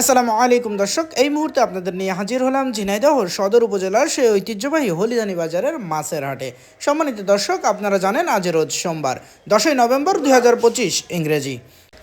আসসালামু আলাইকুম দর্শক, এই মুহূর্তে আপনাদের নিয়ে হাজির হলাম ঝিনাইদহর সদর উপজেলার সেই ঐতিহ্যবাহী হলিদানি বাজারের মাছের হাটে। সম্মানিত দর্শক, আপনারা জানেন আজ রোজ সোমবার, দশই নভেম্বর দুই হাজার পঁচিশ ইংরেজি।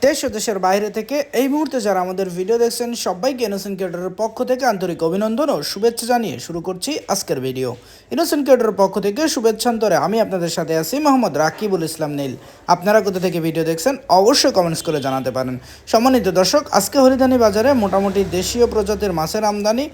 দেশ ও দেশের বাইরে থেকে এই মুহূর্তে যারা আমাদের ভিডিও দেখছেন, সবাইকে ইনোসেন্ট ক্রিয়েটরের পক্ষ থেকে আন্তরিক অভিনন্দন ও শুভেচ্ছা জানিয়ে শুরু করছি আজকের ভিডিও ইনোসেন্ট ক্রিয়েটরের পক্ষ থেকে শুভেচ্ছান্তরে আমি আপনাদের সাথে আছি মোহাম্মদ রাকিবুল ইসলাম নীল। আপনারা কোথা থেকে ভিডিও দেখছেন, অবশ্যই কমেন্টস করে জানাতে পারেন। সম্মানিত দর্শক, আজকে হরিদানি বাজারে মোটামুটি দেশীয় প্রজাতির মাছের আমদানি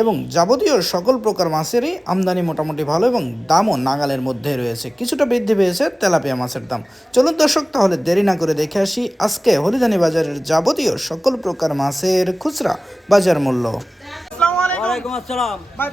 এবং যাবতীয় সকল প্রকার মাছেরই আমদানি মোটামুটি ভালো এবং দামও নাগালের মধ্যে রয়েছে। কিছুটা বৃদ্ধি পেয়েছে তেলাপিয়া মাছের দাম। চলুন দর্শক তাহলে দেরি না করে দেখে আসি আজকে হরিদানি বাজারের যাবতীয় সকল প্রকার মাছের খুচরা বাজার মূল্য। আসসালামু ওয়ালাইকুম আসসালাম। ভাই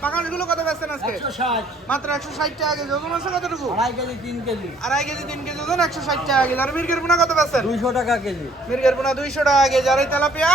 কত বেচছেন আজকে? মাত্র একশো ষাট টাকা কেজি ওজন আছে কতটুকু? আড়াই কেজি তিন কেজি। আড়াই কেজি তিন কেজি ওজন একশো ষাট টাকা কেজি। আর মির্গের পোনা কত বেচছেন? দুইশো টাকা কেজি। মির্গের পোনা দুইশো টাকা কেজি। আর এই তেলাপিয়া?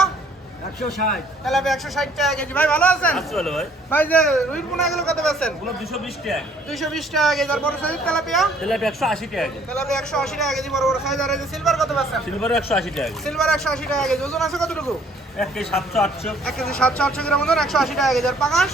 একশো ষাট। তেলাপিয়া একশো ষাট টাকা কেজি। ভাই ভালো আছেন? চলো ভাই। ভাই যে রুই পোনা গুলো কত বেচছেন কোনো দুশো বিশ টাকা। দুইশো বিশ টাকা কেজি। আর বড় সাইজ তেলাপিয়া? তেলাপি একশো আশি টাকা কেজি। তেলাপিয়া একশো আশি টাকা কেজি। বড় বড় সাইজ আর এই যে সিলভার কত বেচছেন সিলভারও একশো আশি টাকা সিলভার একশো আশি টাকা কেজি। ওজন আছে কতটুকু? এক কেজি সাতশো আটশো। এক কেজি সাতশো আটশো গ্রাম ওজন একশো আশি টাকা কেজি। আর পাঙাশ?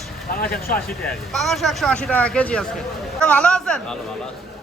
একশো আশি টাকা পাঙাশ একশো আশি টাকা কেজি আজকে। তা ভালো আছেন?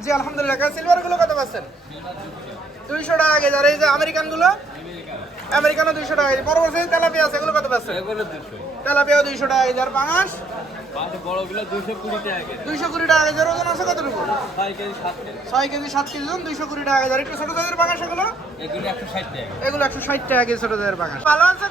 জি আলহামদুলিল্লাহ। সিলভারগুলো কত পাচ্ছেন? দুইশো টাকা কেজি। আর এই যে আমেরিকান। গুলো আমেরিকানও দুইশো টাকা কেজি। বড় বড় সাইজ তেলাপিয়া আছে এগুলো কত পাচ্ছেন? তেলাপিয়া দুইশো। টাকা কেজি। আর পাঙাশ? দুইশো কুড়ি টাকা কেজি। ওজন আছে কতটুকু? ছয় কেজি সাত কেজি। ওজন দুইশো কুড়ি টাকা কেজি। আর একটু ছোট সাইজের এগুলো? এগুলো একশো ষাট টাকা কেজি। ছোট সাইজের পাঙাশ। ভালো আছে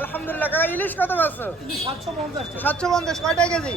আলহামদুলিল্লাহ। কাকা ইলিশ কত পাচ্ছ? সাতশো পঞ্চাশ সাতশো পঞ্চাশ। কয়টা কেজি?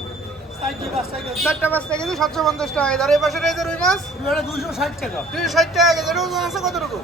চারটা পাঁচটা কেজি সাতশো পঞ্চাশ টাকা। আর এই পাশে রয়েছে রুই মাছ। দুইশো ষাট টাকা। দুশো ষাট টাকা কেজি এটা ওজন আছে কতটুকু?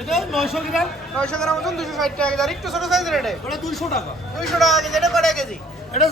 এটা নয়শো গ্রাম। নয়শো গ্রাম ওজন দুশো ষাট টাকা কেজি। আর একটু ছোট সাইজের এটা? ওটা দুইশো টাকা। দুইশো টাকা কেজি এটা কয়টা কেজি? এটা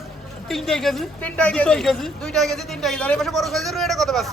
তিনটে কেজি। তিনটা দুটোই কেজি। কেজি। দুইটা কেজি তিনটা কেজি। আর এই পাশে বড় সাইজের এটা কত পাচ্ছ?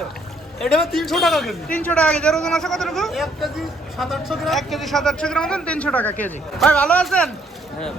এটা তিনশো টাকা কেজি। তিনশো টাকা কেজি আর ওজন আছে কতটুকু? এক কেজি সাত আটশো গ্রাম। এক কেজি সাত আটশো গ্রাম ওজন তিনশো টাকা কেজি। ভাই ভালো আছেন? হ্যাঁ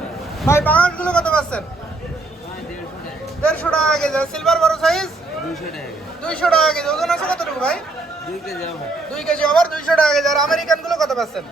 ভাই। বাগানগুলো কত পাচ্ছেন? দেড়শো টাকা কেজি সিলভার বড় সাইজ দুইশো টাকা কেজি ওজন আছে কতটুকু ভাই দুই কেজি আবার দুইশো টাকা কেজি আর আমেরিকানগুলো কত পাচ্ছেন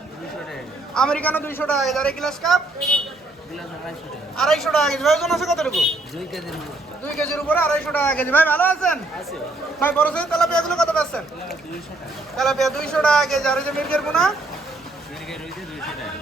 আমেরিকানও দুইশো টাকা কেজি আর এই গ্লাস কাপ আড়াইশো টাকা কেজি ভাই ওজন আছে কতটুকু দুই কেজির দুই কেজির উপরে আড়াইশো টাকা কেজি ভাই ভালো আছেন আছে ভাই বড় সাইজ তেলাপিয়া গুলো কত পাচ্ছেন তেলাপিয়া দুইশো টাকা কেজি আর যে মির্গের পোনা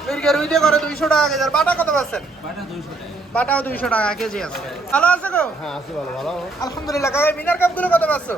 মির্গের রইতে করে দুইশো টাকা কেজি আর বাটা কত পাচ্ছেন বাটা দুইশো টাকা বাটাও দুইশো টাকা কেজি আছে। ভালো আছে গো? হ্যাঁ আছে ভালো ভালো। আলহামদুলিল্লাহ কাকা মিনার কাপগুলো কত পাচ্ছ?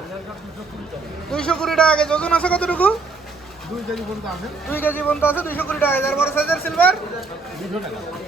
দুইশো কুড়ি টাকা কেজি ওজন আছে কতটুকু? দুই কেজি পর্যন্ত আছে। দুই কেজি পর্যন্ত আছে দুইশো কুড়ি টাকা আর বড় সাইজের সিলভার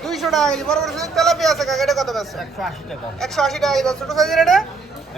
দুইশো টাকা। কেজি। বড় বড় সাইজের তেলাপিয়া আছে কাকা এটা কত পাচ্ছ? একশো আশি টাকা। একশো আশি টাকা কেজি আর সাইজের এটা?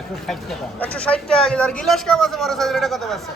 একশো ষাট টাকা। কেজি। আর গিলাস কাপ আছে বড় সাইজের এটা কত পাচ্ছ?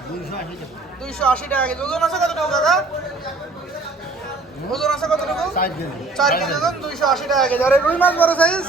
দুইশো আশি টাকা কেজি। ওজন আছে কতটুকু কাকা? ওজন আছে কতটুকু? চার কেজি। ওজন দুইশো আশি টাকা কেজি। আর রুই মাছ বড় সাইজ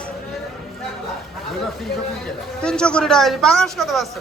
তিনশো কুড়ি টাকা কেজি। বাঙাশ কত পাচ্ছ?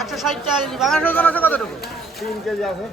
একশো ষাট টাকা কেজি। বাঙাশ ওজন আছে কতটুকু? তিন কেজি আছে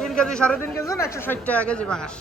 তিন কেজি। সাড়ে তিন কেজি একশো ষাট টাকা কেজি বাঙাশ